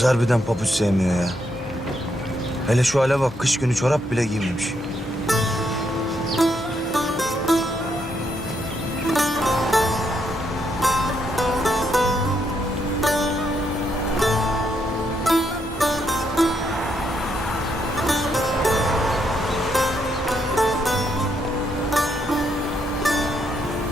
kız harbiden papuç sevmiyor ya. Hele şu hale bak kış günü çorap bile giymemiş.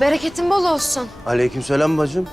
Bereketin bol olsun. Aleykümselam bacım.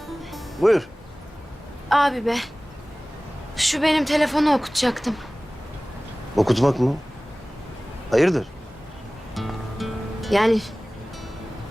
Buyur. Abi be. Şu benim telefonu okutacaktım. Okutmak mı? Hayırdır? Yani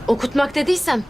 okutmak dediysem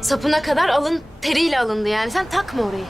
sapına kadar alın teriyle alındı yani. Sen takma orayı.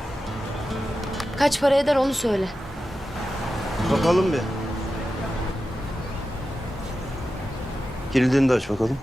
Kaç para eder onu söyle. Bakalım bir. Kilidini de aç bakalım.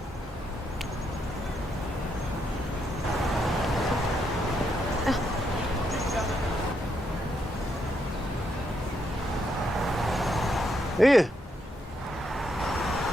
İyi.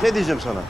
Ne diyeceğim sana?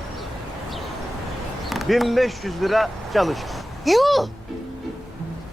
1500 lira çalışır. Yuh!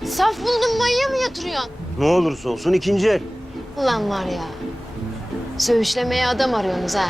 Saf buldun mayıya mı yatırıyorsun? Ne olursa olsun ikinci el. Ulan var ya. Söğüşlemeye adam arıyorsunuz ha.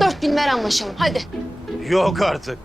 Dört bin ver anlaşalım hadi. Yok artık.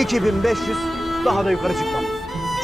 2500 daha da yukarı çıkmam.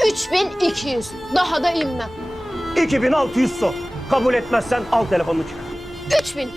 3200 daha da inmem. 2600 son. Kabul etmezsen al telefonunu çık. 3000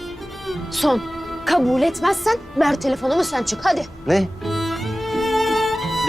son. Kabul etmezsen ver telefonumu sen çık hadi. Ne?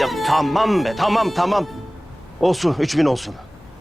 Ya tamam be tamam tamam. Olsun 3000 olsun.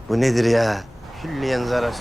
Bu nedir ya? Külliyen zarar.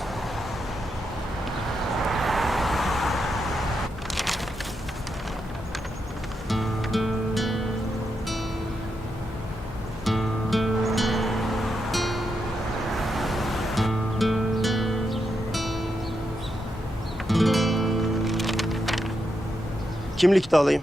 Kimlik de alayım.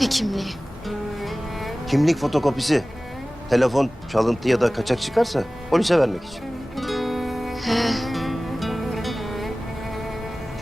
Ne kimliği? Kimlik fotokopisi. Telefon çalıntı ya da kaçak çıkarsa polise vermek için.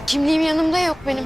Kimliğim yanımda yok benim.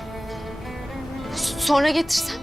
S- Sonra getirsem.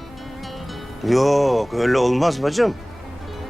Yok öyle olmaz bacım.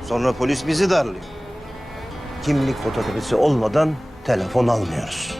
Sonra polis bizi darlıyor. Kimlik fotokopisi olmadan telefon almıyoruz.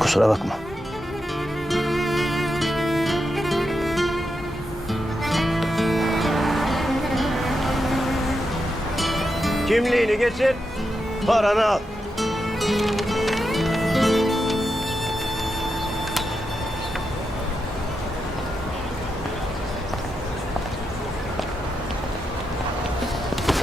Kusura bakma. Kimliğini getir, paranı al.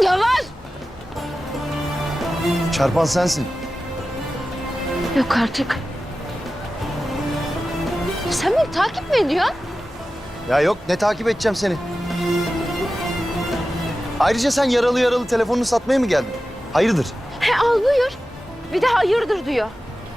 Yavaş! Çarpan sensin. Yok artık. Sen beni takip mi ediyorsun? Ya yok ne takip edeceğim seni. Ayrıca sen yaralı yaralı telefonunu satmaya mı geldin? Hayırdır? He al buyur. Bir de hayırdır diyor.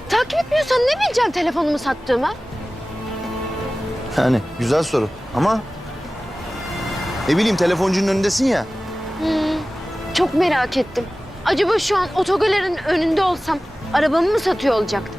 Takip etmiyorsan ne bileceksin telefonumu sattığımı? Yani güzel soru ama... Ne bileyim telefoncunun önündesin ya. Çok merak ettim. Acaba şu an otogalerinin önünde olsam arabamı mı satıyor olacaktım?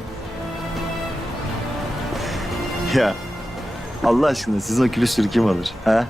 Ya Allah aşkına sizin o külüstürü kim alır? Ha?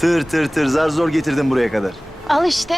Tır tır tır zar zor getirdim buraya kadar. Al işte.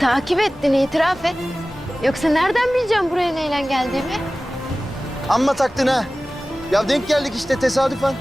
Takip ettin itiraf et. Yoksa nereden bileceğim buraya neyle geldiğimi? Amma taktın ha. Ya denk geldik işte tesadüfen.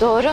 Doğru.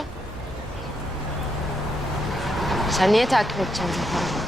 Sen niye takip edeceksin zaten?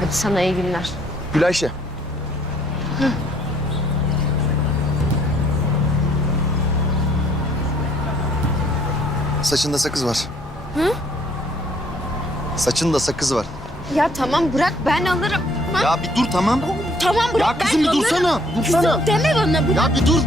Hadi sana iyi günler. Gülayşe. Saçında sakız var. Hı? Saçında sakız var. Ya tamam bırak ben alırım. Lan, Ya bir dur tamam. tamam bırak Ya kızım ben bir alırım. dursana. Dursana. Kızım deme bana bırak. Ya bir dur.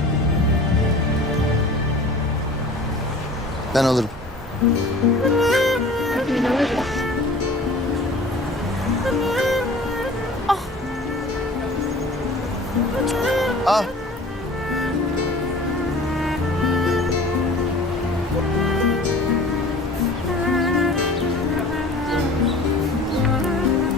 Ben alırım. Al.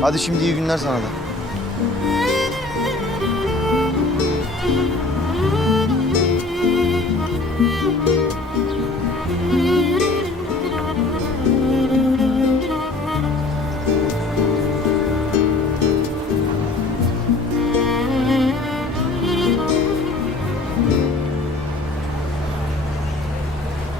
Hadi şimdi iyi günler sana da.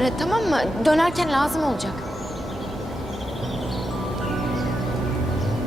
Öğret tamam mı? Dönerken lazım olacak.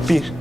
Bir.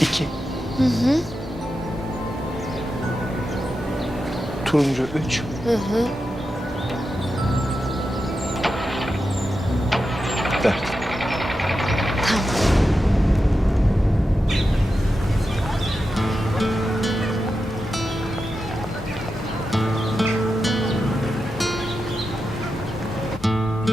İki. Turuncu üç. Dört.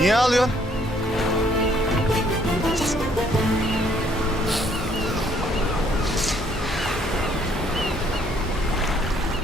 Niye ağlıyorsun?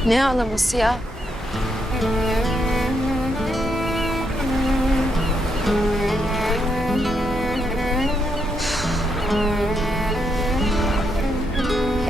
Ne ağlaması ya?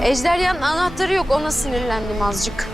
Ejderhanın anahtarı yok. Ona sinirlendim azıcık.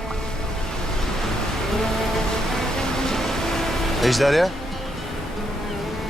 Ejderha.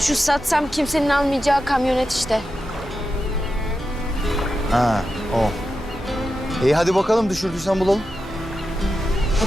Şu satsam kimsenin almayacağı kamyonet işte. Ha, o. İyi hadi bakalım düşürdüysen bulalım.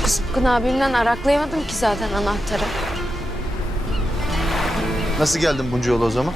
O Sıtkın abimden araklayamadım ki zaten anahtarı. Nasıl geldin bunca yol o zaman?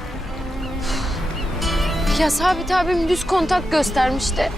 Ya Sabit abim düz kontak göstermişti.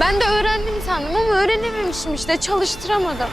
Ben de öğrendim sandım ama öğrenememişim işte. Çalıştıramadım.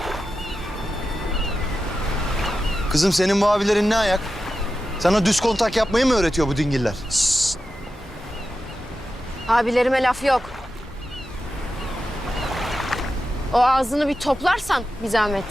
Kızım senin bu abilerin ne ayak? Sana düz kontak yapmayı mı öğretiyor bu dingiller? Abilerime laf yok. O ağzını bir toplarsan bir zahmet.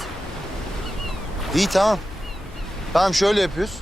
İyi tamam. Tamam şöyle yapıyoruz.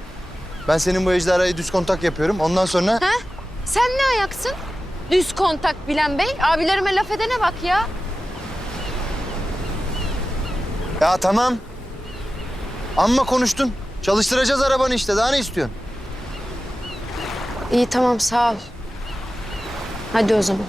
Ben senin bu ejderhayı düz kontak yapıyorum. Ondan sonra... Ha? Sen ne ayaksın? Düz kontak bilen bey. Abilerime laf edene bak ya. Ya tamam. Amma konuştun. Çalıştıracağız arabanı işte. Daha ne istiyorsun? İyi tamam sağ ol. Hadi o zaman.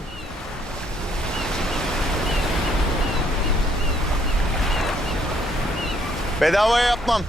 Bedavaya yapmam.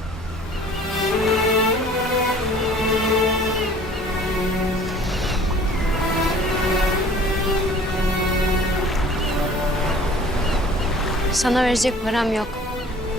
Sana verecek param yok.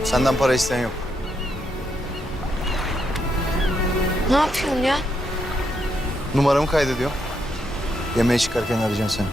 Senden para isteyen yok. Ne yapıyorsun ya? Numaramı kaydediyorum. Yemeğe çıkarken arayacağım seni.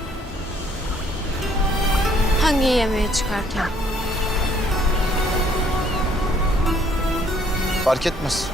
Hangi yemeğe çıkarken? Fark etmez.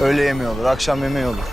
Öğle yemeği olur, akşam yemeği olur.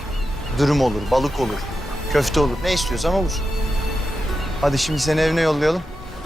Dürüm olur, balık olur, köfte olur. Ne istiyorsan olur. Hadi şimdi seni evine yollayalım.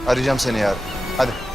Arayacağım seni yarın. Hadi.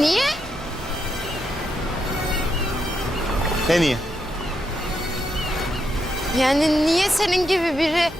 Niye? Ne niye? Yani niye senin gibi biri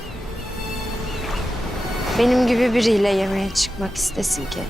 benim gibi biriyle yemeğe çıkmak istesin ki?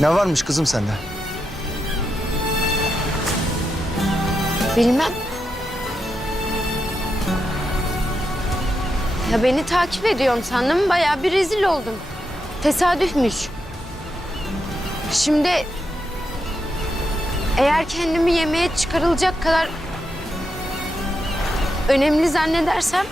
Ne varmış kızım sende? Bilmem. Ya beni takip ediyorsun sandım. Bayağı bir rezil oldum. Tesadüfmüş. Şimdi eğer kendimi yemeğe çıkarılacak kadar önemli zannedersem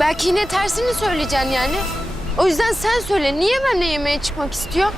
belki yine tersini söyleyeceksin yani. O yüzden sen söyle. Niye benimle yemeğe çıkmak istiyor?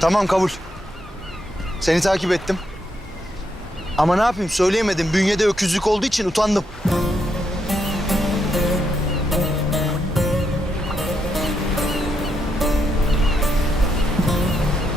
Tamam kabul. Seni takip ettim. Ama ne yapayım söyleyemedim. Bünyede öküzlük olduğu için utandım.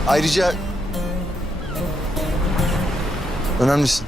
Ayrıca önemlisin.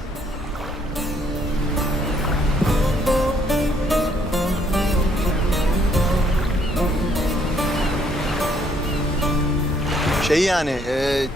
Şey yani, e,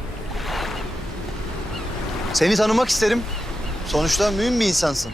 seni tanımak isterim. Sonuçta mühim bir insansın.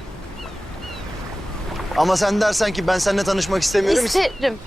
Ama sen dersen ki ben seninle tanışmak istemiyorum. İsterim.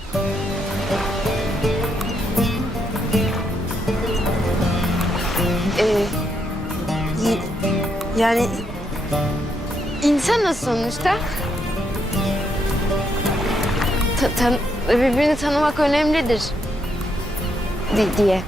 Ee, y- yani insanız sonuçta. Ta- tan- birbirini tanımak önemlidir di- diye.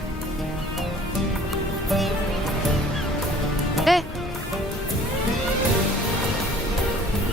De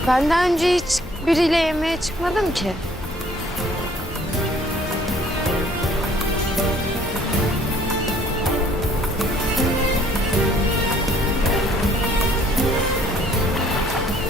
ben daha önce hiç biriyle yemeğe çıkmadım ki.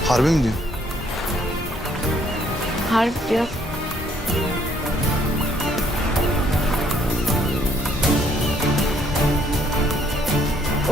Harbi mi diyor? Harbi diyor.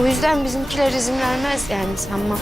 O yüzden bizimkiler izin vermez yani sanmam.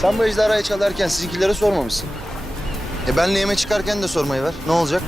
Sen bu ejderhayı çalarken sizinkilere sormamışsın. E benle yeme çıkarken de sormayı ver. Ne olacak?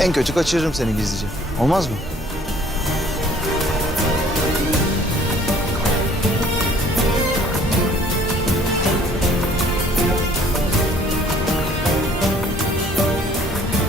En kötü kaçırırım seni gizlice. Olmaz mı?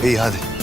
İyi hadi.